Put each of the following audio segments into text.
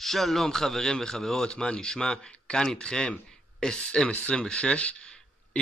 שלום חברים וחברות, מה נשמע? כאן איתכם SM26.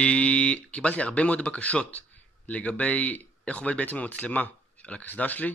קיבלתי הרבה מאוד בקשות לגבי איך עובד בעצם המצלמה על הקסדה שלי,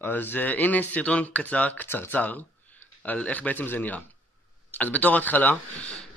אז uh, הנה סרטון קצר, קצרצר, על איך בעצם זה נראה. אז בתור התחלה,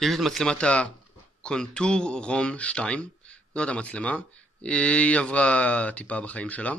יש את מצלמת הקונטור רום 2, זאת המצלמה, היא עברה טיפה בחיים שלה.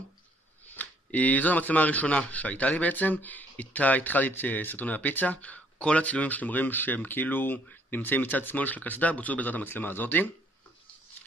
זאת המצלמה הראשונה שהייתה לי בעצם, איתה התחלתי את אה, סרטוני הפיצה. כל הצילומים שאתם רואים שהם כאילו נמצאים מצד שמאל של הקסדה בוצעו בעזרת המצלמה הזאתי.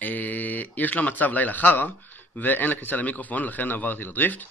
אה, יש לה מצב לילה חרא ואין לה כניסה למיקרופון לכן עברתי לדריפט.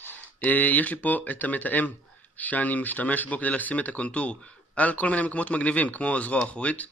אה, יש לי פה את המתאם שאני משתמש בו כדי לשים את הקונטור על כל מיני מקומות מגניבים כמו זרוע אחורית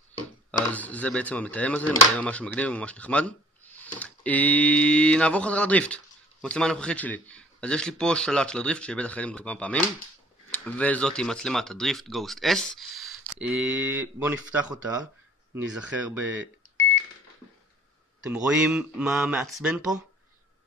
אז זה בעצם המתאם הזה, מתאם ממש מגניב וממש נחמד. נעבור חזרה לדריפט, מצלמה הנוכחית שלי. אז יש לי פה שלט של הדריפט שבטח ראיתם אותו כמה פעמים. וזאת היא מצלמת הדריפט גוסט S בואו נפתח אותה, ניזכר ב... אתם רואים מה מעצבן פה?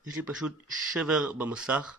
יש לי פשוט שבר במסך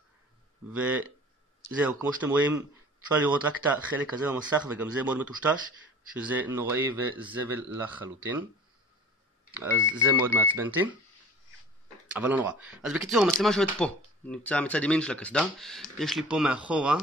וזהו, כמו שאתם רואים אפשר לראות רק את החלק הזה במסך וגם זה מאוד מטושטש שזה נוראי וזבל לחלוטין. אז זה מאוד מעצבן אותי אבל לא נורא. אז בקיצור, המצלמה שווית פה נמצא מצד ימין של הקסדה. יש לי פה מאחורה,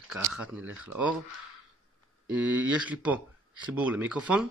דקה אחת נלך לאור, אה, יש לי פה חיבור למיקרופון,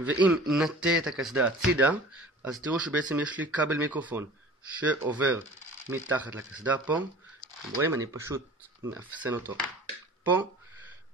ואם נטה את הקסדה הצידה, אז תראו שבעצם יש לי כבל מיקרופון שעובר מתחת לקסדה פה. אתם רואים? אני פשוט מאפסן אותו פה,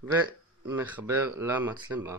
ומחבר למצלמה.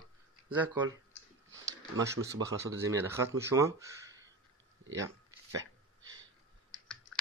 זה הכל. ממש מסובך לעשות את זה עם יד אחת משום מה. יאללה.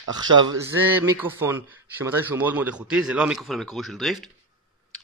עכשיו, זה מיקרופון שמתי שהוא מאוד מאוד איכותי, זה לא המיקרופון המקורי של דריפט.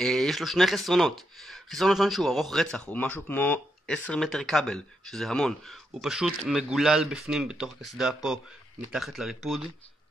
אה, יש לו שני חסרונות. חסרון ראשון שהוא ארוך רצח, הוא משהו כמו 10 מטר כבל, שזה המון. הוא פשוט מגולל בפנים בתוך הקסדה פה, מתחת לריפוד.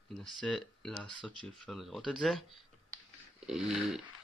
ננסה לעשות שאפשר לראות את זה. אה,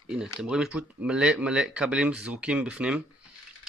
הנה, אתם רואים יש פה מלא מלא כבלים זרוקים בפנים.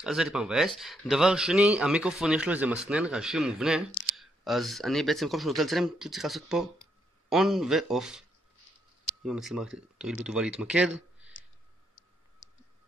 אז זה טיפה מבאס. דבר שני, המיקרופון יש לו איזה מסנן רעשי מובנה. אז אני בעצם מה שאני רוצה לצלם, צריך לעשות פה און ואוף. אם המצלמה תואיל בטובה להתמקד.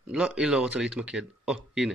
לא, היא לא רוצה להתמקד. או, הנה.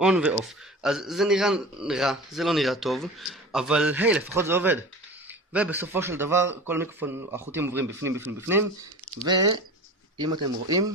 און ואוף. אז זה נראה רע, זה לא נראה טוב, אבל היי, לפחות זה עובד. ובסופו של דבר, כל המיקרופון, החוטים עוברים בפנים, בפנים, בפנים, ואם אתם רואים,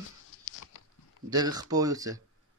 דרך פה יוצא.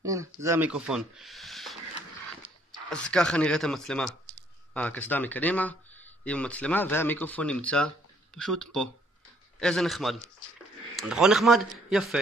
הנה, זה המיקרופון. אז ככה נראית המצלמה. הקסדה מקדימה, עם המצלמה, והמיקרופון נמצא פשוט פה. איזה נחמד. נכון נחמד? יפה.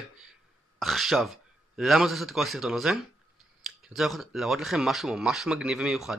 עכשיו, למה זה עושה את כל הסרטון הזה? אני רוצה להראות לכם משהו ממש מגניב ומיוחד.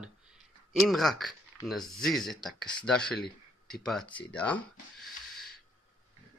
אם רק נזיז את הקסדה שלי טיפה הצידה,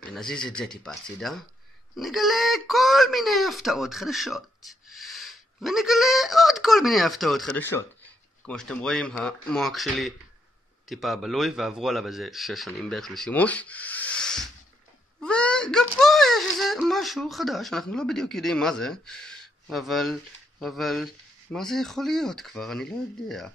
ונזיז את זה טיפה הצידה, נגלה כל מיני הפתעות חדשות. ונגלה עוד כל מיני הפתעות חדשות. כמו שאתם רואים, המוח שלי טיפה בלוי ועברו עליו איזה שש שנים בערך של שימוש וגם פה יש איזה משהו חדש, אנחנו לא בדיוק יודעים מה זה אבל, אבל, מה זה יכול להיות כבר? אני לא יודע.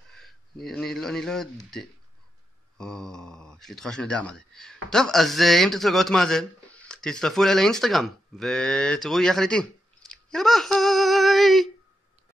אני, אני, לא, אני לא יודע. או, יש לי תחושה שאני יודע מה זה. טוב, אז אה, אם תרצו לגלות מה זה תצטרפו אליי לאינסטגרם ותראו יחד איתי. יאללה ביי